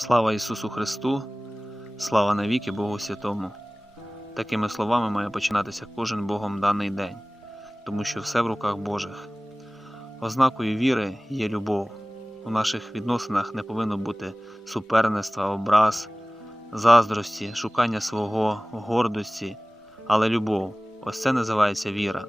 Слава Ісусу Христу, слава навіки Богу Святому. Такими словами має починатися кожен Богом даний день, тому що все в руках Божих. Ознакою віри є любов. У наших відносинах не повинно бути суперництва, образ, заздрості, шукання свого, гордості, але любов. Ось це називається віра.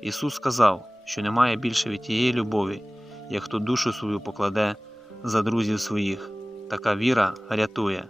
Ісус сказав, що немає більше від тієї любові, як хто душу свою покладе за друзів своїх. Така віра рятує.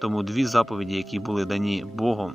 Тому дві заповіді, які були дані Богом,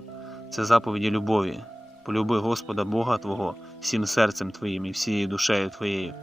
це заповіді любові. Полюби Господа Бога Твого всім серцем Твоїм, і всією душею Твоєю,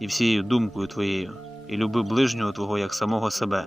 і всією думкою Твоєю, і люби ближнього Твого як самого себе.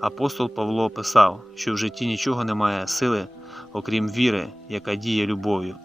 Апостол Павло писав, що в житті нічого немає сили, окрім віри, яка діє любов'ю.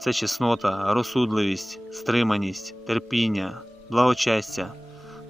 Це чеснота, розсудливість, стриманість, терпіння, благочестя,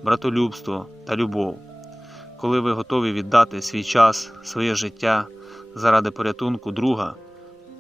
братолюбство та любов. Коли ви готові віддати свій час, своє життя заради порятунку друга,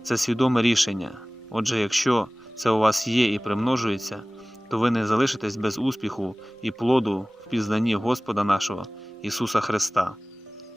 це свідоме рішення. Отже, якщо це у вас є і примножується, то ви не залишитесь без успіху і плоду в пізнанні Господа нашого Ісуса Христа.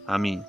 Амінь.